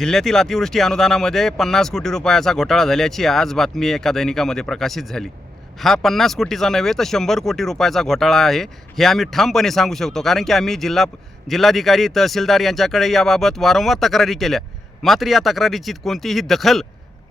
जिल्ह्यातील अतिवृष्टी अनुदानामध्ये पन्नास कोटी रुपयाचा घोटाळा झाल्याची आज बातमी एका दैनिकामध्ये प्रकाशित झाली. हा पन्नास कोटीचा नव्हे तर शंभर कोटी रुपयाचा घोटाळा आहे हे आम्ही ठामपणे सांगू शकतो. कारण की आम्ही जिल्हा जिल्हाधिकारी तहसीलदार यांच्याकडे याबाबत वारंवार तक्रारी केल्या. मात्र या तक्रारीची कोणतीही दखल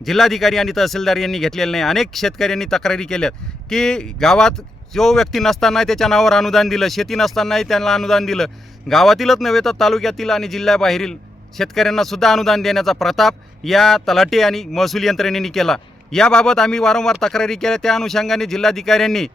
जिल्हाधिकारी आणि तहसीलदार यांनी घेतलेली नाही. अनेक शेतकऱ्यांनी तक्रारी केल्यात की गावात जो व्यक्ती नसताना त्याच्या नावावर अनुदान दिलं शेती नसतानाही त्यांना अनुदान दिलं. गावातीलच नव्हे तर तालुक्यातील आणि जिल्ह्याबाहेरील शेतकऱ्यांना सुद्धा अनुदान देण्याचा प्रताप या तलाठी आणि महसूल यंत्रणेने केला. याबाबत आम्ही वारंवार तक्रारी केल्या. त्या अनुषंगाने जिल्हाधिकाऱ्यांनी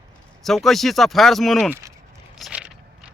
चौकशीचा फार्स म्हणून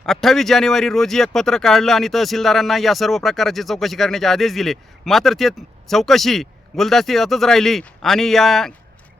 अठ्ठावीस जानेवारी रोजी एक पत्र काढलं आणि तहसीलदारांना या सर्व प्रकाराची चौकशी करण्याचे आदेश दिले. मात्र ते चौकशी गुलदस्तीतच राहिली आणि या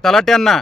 तलाट्यांना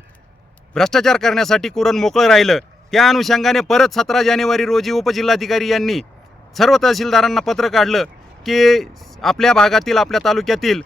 भ्रष्टाचार करण्यासाठी कुरण मोकळं राहिलं. त्या अनुषंगाने परत सतरा जानेवारी रोजी उपजिल्हाधिकारी यांनी सर्व तहसीलदारांना पत्र काढलं. की आपल्या भागातील आपल्या तालुक्यातील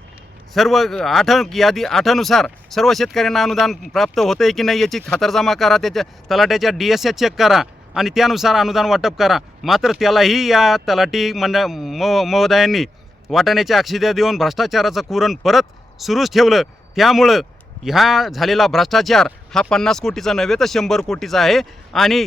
सर्व आठ यादी आठानुसार सर्व शेतकऱ्यांना अनुदान प्राप्त होतं आहे की नाही याची खातरजमा करा त्याच्या तलाट्याच्या डी एस एस चेक करा आणि त्यानुसार अनुदान वाटप करा. मात्र त्यालाही या तलाठी मंडळ मो महोदयांनी वाटाण्याच्या अक्षिद्या देऊन भ्रष्टाचाराचं कुरण परत सुरूच ठेवलं. त्यामुळं ह्या झालेला भ्रष्टाचार हा पन्नास कोटीचा नव्हे तर शंभर कोटीचा आहे. आणि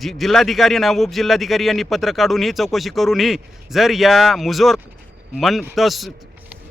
जि जिल्हाधिकारी ना उपजिल्हाधिकारी यांनी पत्र काढूनही चौकशी करूनही जर या मुजोर मन तस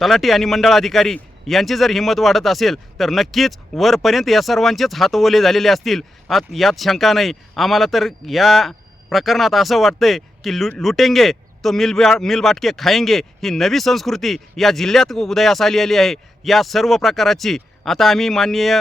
तलाठी आणि मंडळ अधिकारी यांची जर हिंमत वाढत असेल तर नक्कीच वरपर्यंत या सर्वांचेच हात ओले झालेले असतील. आत यात शंका नाही. आम्हाला तर या प्रकरणात असं वाटतंय की लु लुटेंगे तो मिल बा मिल बाटके खाएंगे ही नवी संस्कृती या जिल्ह्यात उदयास आली आली आहे. या सर्व प्रकाराची आता आम्ही माननीय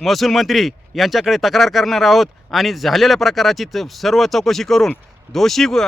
महसूल मंत्री यांच्याकडे तक्रार करणार आहोत आणि झालेल्या प्रकाराची च- सर्व चौकशी करून दोषी गु-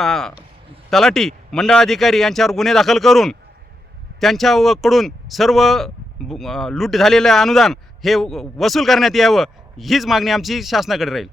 तलाठी मंडळाधिकारी यांच्यावर गुन्हे दाखल करून त्यांच्याकडून सर्व लूट झालेलं अनुदान हे वसूल करण्यात यावं हीच मागणी आमची शासनाकडे राहील.